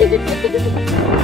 yan? Kakakan na lukasan.